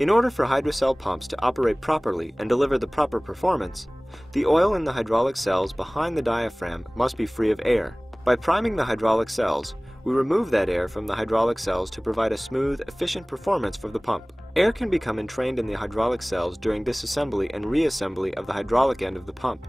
In order for Hydra-Cell pumps to operate properly and deliver the proper performance, the oil in the hydraulic cells behind the diaphragm must be free of air. By priming the hydraulic cells, we remove that air from the hydraulic cells to provide a smooth, efficient performance for the pump. Air can become entrained in the hydraulic cells during disassembly and reassembly of the hydraulic end of the pump.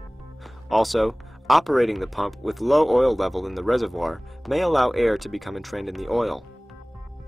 Also, operating the pump with low oil level in the reservoir may allow air to become entrained in the oil.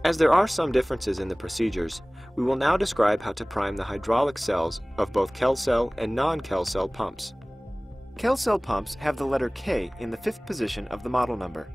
As there are some differences in the procedures, we will now describe how to prime the hydraulic cells of both Kelcell and non-Kelcell pumps. Kelcell pumps have the letter K in the fifth position of the model number.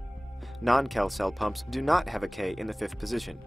Non-Kelcell pumps do not have a K in the fifth position.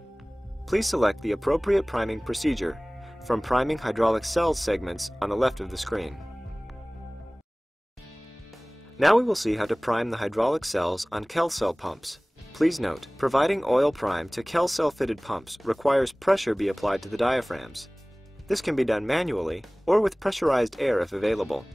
Please select the appropriate priming procedure from Priming Hydraulic Cells segments on the left of the screen. Now we will see how to prime the hydraulic cells on Kelcell pumps. Please note, providing oil prime to Kelcell fitted pumps requires pressure be applied to the diaphragms. This can be done manually or with pressurized air if available.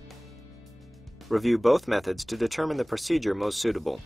Review both methods to determine the procedure most suitable.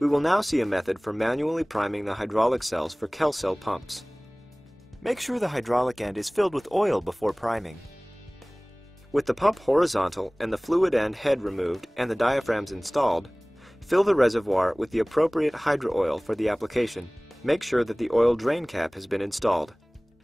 We will now see a method for manually priming the hydraulic cells for Kelcell pumps. Make sure the hydraulic end is filled with oil before priming. With the pump horizontal and the fluid end head removed and the diaphragms installed, Fill the reservoir with the appropriate Hydra-Oil for the application. Make sure that the oil drain cap has been installed.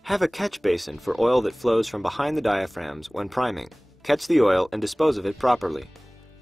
Have a catch basin for oil that flows from behind the diaphragms when priming. Catch the oil and dispose of it properly.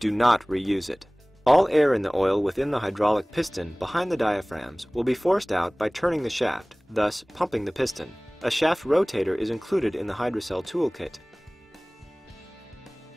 Do not reuse it. All air in the oil within the hydraulic piston behind the diaphragms will be forced out by turning the shaft, thus pumping the piston. A shaft rotator is included in the Hydra-Cell toolkit.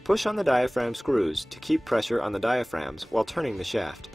Push on the diaphragm screws to keep pressure on the diaphragms while turning the shaft.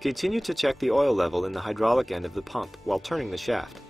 Continue to check the oil level in the hydraulic end of the pump while turning the shaft.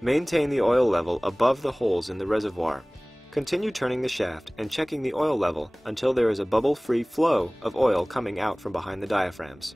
Maintain the oil level above the holes in the reservoir. Continue turning the shaft and checking the oil level until there is a bubble-free flow of oil coming out from behind the diaphragms.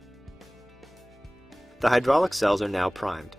The hydraulic cells are now primed.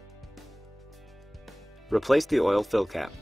Replace the oil fill cap.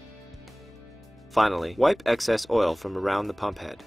Finally, wipe excess oil from around the pump head.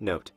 Note: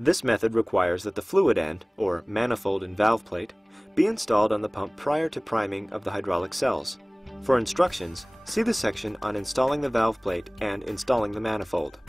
This method requires that the fluid end, or manifold and valve plate, be installed on the pump prior to priming of the hydraulic cells. For instructions, see the section on installing the valve plate and installing the manifold.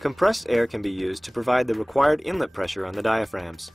Compressed air can be used to provide the required inlet pressure on the diaphragms.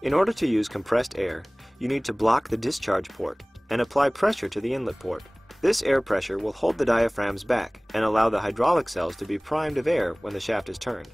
In order to use compressed air, you need to block the discharge port and apply pressure to the inlet port. This air pressure will hold the diaphragms back and allow the hydraulic cells to be primed of air when the shaft is turned.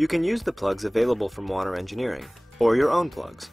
You can use the plugs available from Wanner Engineering, or your own plugs.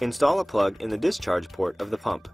Install a plug in the discharge port of the pump.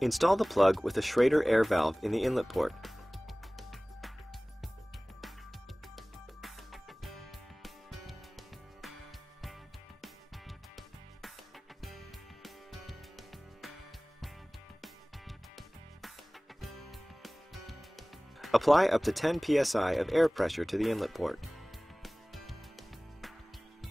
Install the plug with a Schrader air valve in the inlet port. Apply up to 10 psi of air pressure to the inlet port.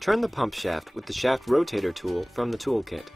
Turn the pump shaft with the shaft rotator tool from the toolkit.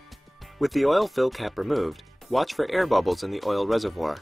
With the oil fill cap removed, watch for air bubbles in the oil reservoir.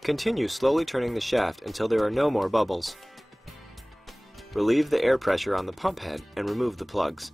Continue slowly turning the shaft until there are no more bubbles. Relieve the air pressure on the pump head and remove the plugs.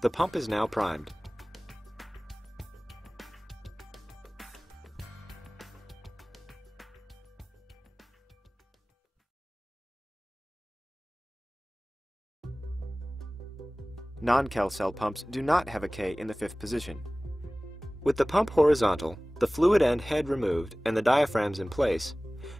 The pump is now primed. Non-Kelcell pumps do not have a K in the fifth position. With the pump horizontal, the fluid end head removed, and the diaphragms in place,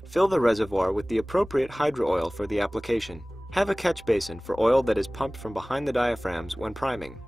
fill the reservoir with the appropriate Hydra-Oil for the application. Have a catch basin for oil that is pumped from behind the diaphragms when priming.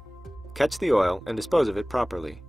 Catch the oil and dispose of it properly.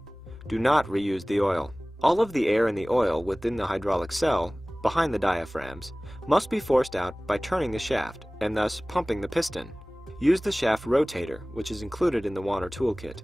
Do not reuse the oil. All of the air in the oil within the hydraulic cell, behind the diaphragms, must be forced out by turning the shaft and thus pumping the piston. Use the shaft rotator, which is included in the Wanner toolkit.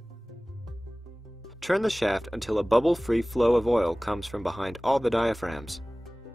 Turn the shaft until a bubble-free flow of oil comes from behind all the diaphragms.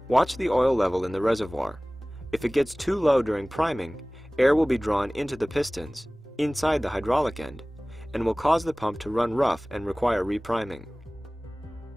Watch the oil level in the reservoir. If it gets too low during priming, air will be drawn into the pistons, inside the hydraulic end, and will cause the pump to run rough and require repriming.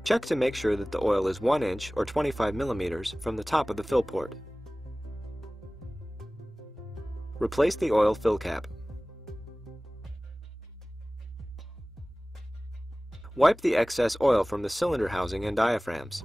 Check to make sure that the oil is 1 inch or 25 millimeters from the top of the fill port. Replace the oil fill cap. Wipe the excess oil from the cylinder housing and diaphragms.